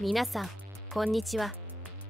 皆さんこんにちは。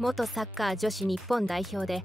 元サッカー女子日本代表で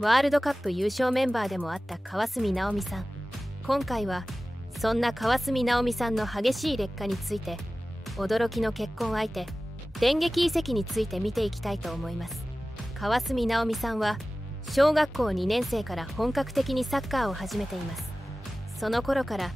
ワールドカップ優勝メンバーでもあった川澄直美さん。今回はそんな川澄直美さんの激しい劣化について驚きの結婚相手電撃移籍について見ていきたいと思います。川澄直美さんは小学校2年生から本格的にサッカーを始めています。その頃から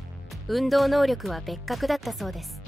運動能力は別格だったそうです。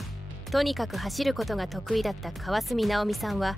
とにかく走ることが得意だった川澄直美さんは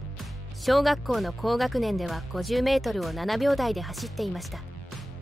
小学校の高学年では 50m を7秒台で走っていました。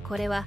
これは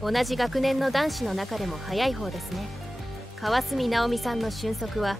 同じ学年の男子の中でも速い方ですね。川澄直美さんの俊足は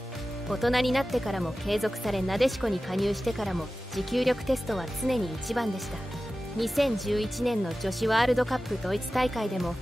大人になってからも継続されなでしこに加入してからも持久力テストは常に一番でした。2011年の女子ワールドカップドイツ大会でも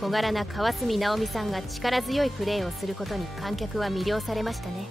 小柄な川澄直美さんが力強いプレーをすることに観客は魅了されましたね。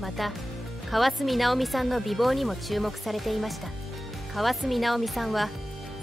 また川澄直美さんの美貌にも注目されていました。川澄直美さんは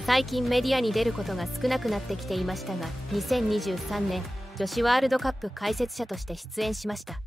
最近メディアに出ることが少なくなってきていましたが2023年女子ワールドカップ解説者として出演しました。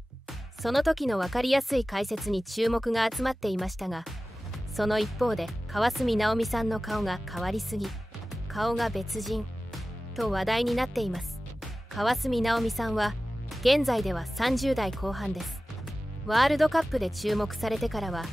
その時の分かりやすい解説に注目が集まっていましたがその一方で川澄直美さんの顔が変わりすぎ顔が別人。と話題になっています。川澄直美さんは現在では30代後半です。ワールドカップで注目されてからは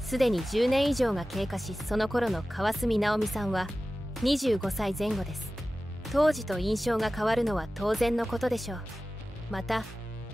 すでに10年以上が経過しその頃の川澄直美さんは25歳前後です。当時と印象が変わるのは当然のことでしょう。また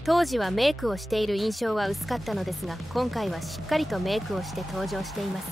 当時はメイクをしている印象は薄かったのですが今回はしっかりとメイクをして登場しています。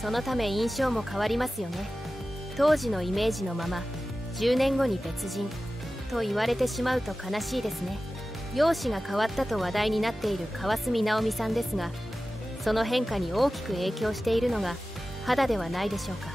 そのため印象も変わりますよね。当時のイメージのまま10年後に別人と言われてしまうと悲しいですね。容姿が変わったと話題になっている川澄直美さんですがその変化に大きく影響しているのが肌ではないでしょうか。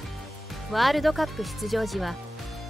ワールドカップ出場時は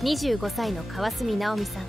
25歳の川澄直美さん。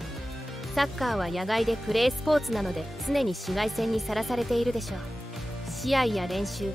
サッカーは野外でプレースポーツなので常に紫外線にさらされているでしょう。試合や練習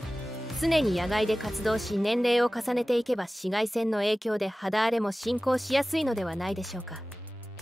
常に野外で活動し年齢を重ねていけば紫外線の影響で肌荒れも進行しやすいのではないでしょうか。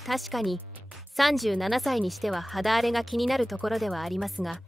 確かに37歳にしては肌荒れが気になるところではありますが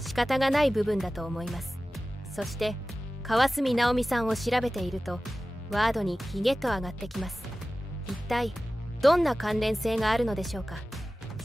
仕方がない部分だと思います。そして川澄直美さんを調べているとワードにヒゲと上がってきます。一体どんな関連性があるのでしょうか。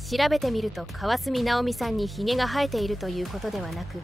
調べてみると川澄直美さんにヒゲが生えているということではなく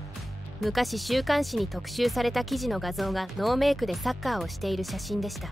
昔週刊誌に特集された記事の画像がノーメイクでサッカーをしている写真でした。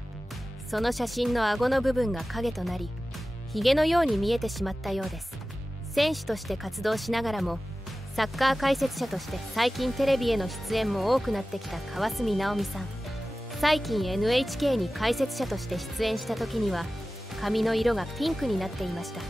その写真の顎の部分が影となりヒゲのように見えてしまったようです。選手として活動しながらもサッカー解説者として最近テレビへの出演も多くなってきた川澄直美さん。最近 NHK に解説者として出演した時には髪の色がピンクになっていました。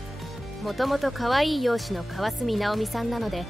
もともと可愛い容姿の川澄直美さんなので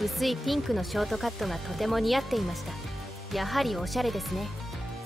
薄いピンクのショートカットがとても似合っていました。やはりおしゃれですね。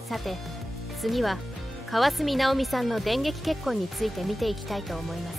さて次は川澄直美さんの電撃結婚について見ていきたいと思います。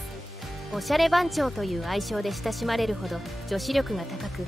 おしゃれ番長という愛称で親しまれるほど女子力が高く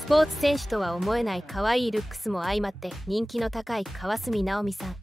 スポーツ選手とは思えない可愛いルックスも相まって人気の高い川澄直美さん。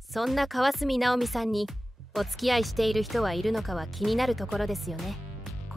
そんな川澄直美さんにお付き合いしている人はいるのかは気になるところですよね。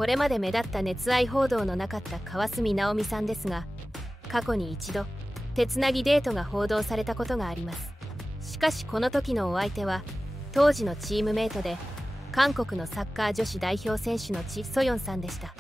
これまで目立った熱愛報道のなかった川澄直美さんですが過去に一度手つなぎデートが報道されたことがあります。しかしこの時のお相手は当時のチームメイトで韓国のサッカー女子代表選手のチ・ソヨンさんでした。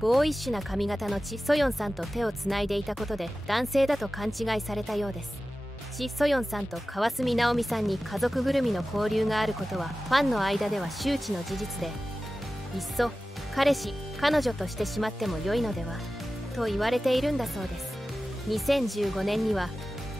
ボーイッシュな髪型のチ・ソヨンさんと手をつないでいたことで男性だと勘違いされたようです。チ・ソヨンさんと川澄直美さんに家族ぐるみの交流があることはファンの間では周知の事実でいっそ彼氏彼女としてしまっても良いのではと言われているんだそうです。2015年には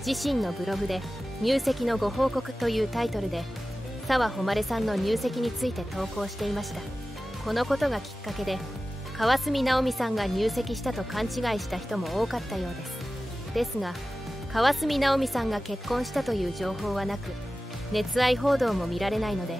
自身のブログで入籍のご報告というタイトルで澤穂希さんの入籍について投稿していました。このことがきっかけで川澄直美さんが入籍したと勘違いした人も多かったようです。ですが川澄直美さんが結婚したという情報はなく熱愛報道も見られないので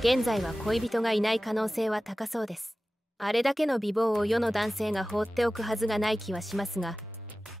現在は恋人がいない可能性は高そうです。あれだけの美貌を世の男性が放っておくはずがない気はしますが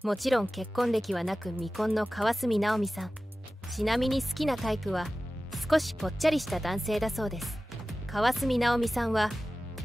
もちろん結婚歴はなく未婚の川澄直美さん。ちなみに好きなタイプは少しぽっちゃりした男性だそうです。川澄直美さんは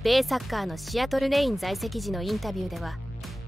米サッカーのシアトル・レイン在籍時のインタビューでは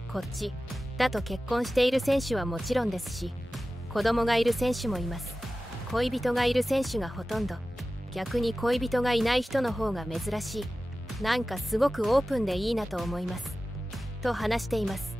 こっちだと結婚している選手はもちろんですし子供がいる選手もいます。恋人がいる選手がほとんど。逆に恋人がいない人の方が珍しい。なんかすごくオープンでいいなと思います。と話しています。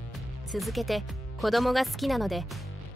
続けて子供が好きなので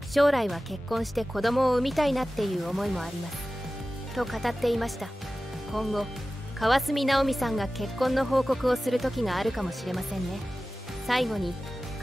将来は結婚して子供を産みたいなっていう思いもあります。と語っていました。今後川澄直美さんが結婚の報告をする時があるかもしれませんね。最後に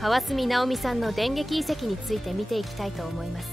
川澄直美さんの電撃移籍について見ていきたいと思います。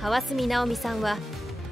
川澄直美さんは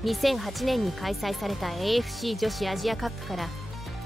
2008年に開催された AFC 女子アジアカップから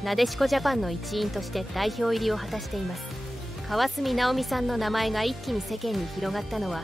なでしこジャパンの一員として代表入りを果たしています。川澄直美さんの名前が一気に世間に広がったのは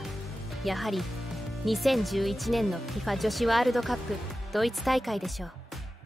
やはり2011年の FIFA 女子ワールドカップドイツ大会でしょう。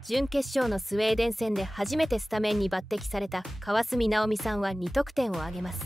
準決勝のスウェーデン戦で初めてスタメンに抜擢された川澄直美さんは2得点を挙げます。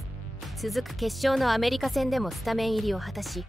続く決勝のアメリカ戦でもスタメン入りを果たし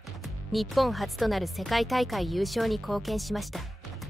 日本初となる世界大会優勝に貢献しました。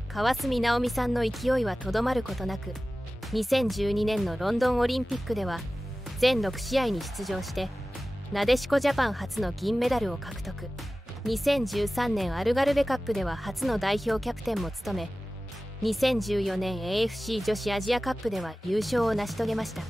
川澄直美さんの勢いはとどまることなく2012年のロンドンオリンピックでは全6試合に出場してなでしこジャパン初の銀メダルを獲得。2013年アルガルベカップでは初の代表キャプテンも務め2014年 AFC 女子アジアカップでは優勝を成し遂げました。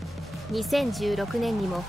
2016年にも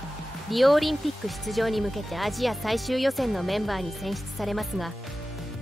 リオオリンピック出場に向けてアジア最終予選のメンバーに選出されますが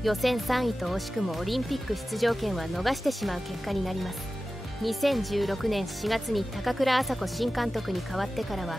予選3位と惜しくもオリンピック出場権は逃してしまう結果になります。2016年4月に高倉麻子新監督に代わってからは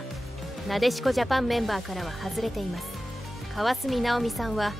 なでしこジャパンメンバーからは外れています。川澄直美さんは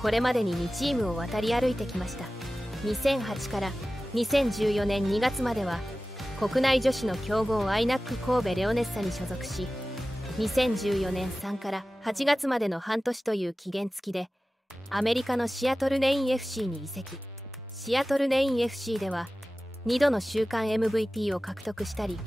これまでに2チームを渡り歩いてきました。2008から2014年2月までは国内女子の強豪アイナック神戸レオネッサに所属し2014年3から8月までの半年という期限付きでアメリカのシアトルレイン FC に移籍。シアトルレイン FC では2度の週間 MVP を獲得したり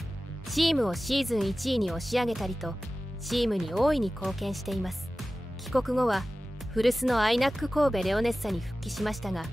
チームをシーズン1位に押し上げたりとチームに大いに貢献しています。帰国後は古巣のアイナック神戸レオネッサに復帰しましたが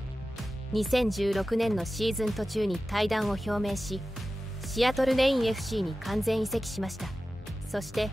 2016年のシーズン途中に退団を表明しシアトルレイン FC に完全移籍しました。そして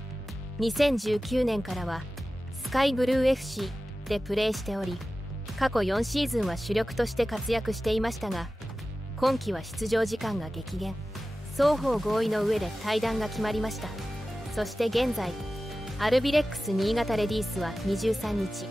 2019年からはスカイブルー FC でプレーしており過去4シーズンは主力として活躍していましたが今季は出場時間が激減。双方合意の上で退団が決まりました。そして現在アルビレックス新潟レディースは23日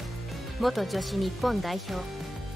元女子日本代表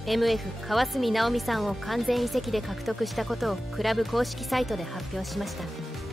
MF 川澄直美さんを完全移籍で獲得したことをクラブ公式サイトで発表しました。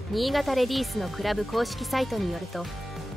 新潟レディースのクラブ公式サイトによると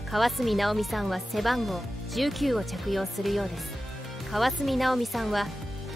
川澄直美さんは背番号19を着用するようです。川澄直美さんは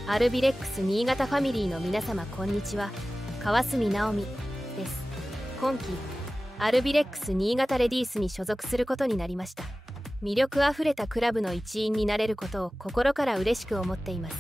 アルビレックス新潟ファミリーの皆様こんにちは。川澄直美です。今季アルビレックス新潟レディースに所属することになりました。魅力あふれたクラブの一員になれることを心から嬉しく思っています。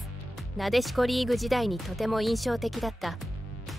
なでしこリーグ時代にとても印象的だった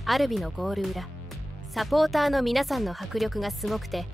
アルビのゴール裏。サポーターの皆さんの迫力がすごくて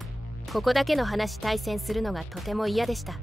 ここだけの話対戦するのがとても嫌でした。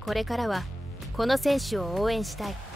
これからはこの選手を応援したい。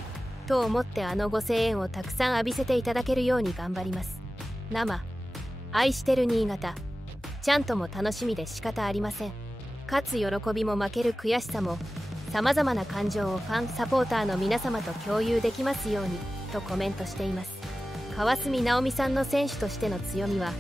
と思ってあのご声援をたくさん浴びせていただけるように頑張ります。生愛してる新潟。ちゃんとも楽しみで仕方ありません。勝つ喜びも負ける悔しさもさまざまな感情をファンサポーターの皆様と共有できますようにとコメントしています。川澄直美さんの選手としての強みは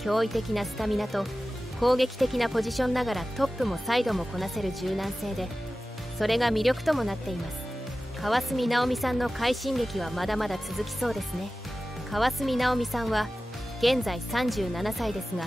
驚異的なスタミナと攻撃的なポジションながらトップもサイドもこなせる柔軟性でそれが魅力ともなっています。川澄直美さんの快進撃はまだまだ続きそうですね。川澄直美さんは現在37歳ですが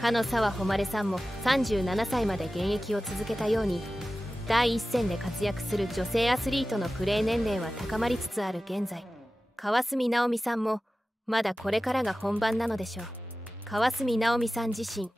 かの沢誉さんも37歳まで現役を続けたように第一線で活躍する女性アスリートのプレー年齢は高まりつつある現在。川澄直美さんもまだこれからが本番なのでしょう。川澄直美さん自身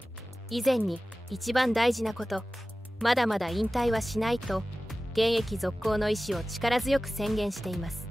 以前に一番大事なことまだまだ引退はしないと現役続行の意思を力強く宣言しています。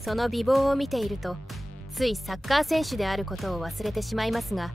その美貌を見ているとついサッカー選手であることを忘れてしまいますが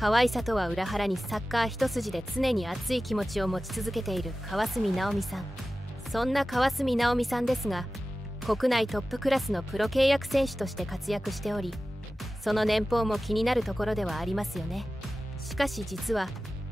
可愛さとは裏腹にサッカー一筋で常に熱い気持ちを持ち続けている川澄直美さん。そんな川澄直美さんですが国内トップクラスのプロ契約選手として活躍しておりその年俸も気になるところではありますよね。しかし実は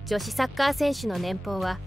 女子サッカー選手の年俸は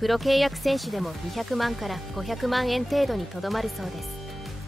プロ契約選手でも200万から500万円程度にとどまるそうです。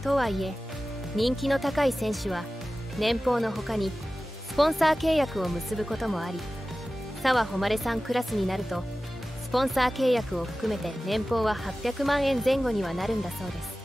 とはいえ人気の高い選手は年俸の他にスポンサー契約を結ぶこともあり澤穂さんクラスになるとスポンサー契約を含めて年俸は800万円前後にはなるんだそうです。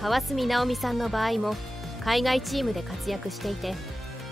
川澄直美さんの場合も海外チームで活躍していて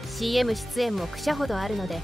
CM 出演もくしゃほどあるので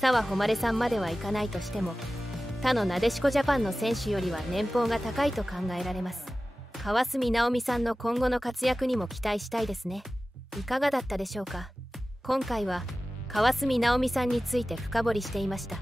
澤穂さんまではいかないとしても他のなでしこジャパンの選手よりは年俸が高いと考えられます。川澄直美さんの今後の活躍にも期待したいですね。いかがだったでしょうか？今回は川澄直美さんについて深掘りしていました。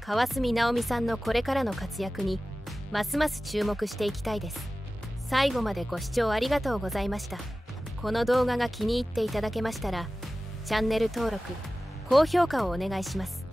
川澄直美さんのこれからの活躍にますます注目していきたいです。最後までご視聴ありがとうございました。この動画が気に入っていただけましたらチャンネル登録高評価をお願いします。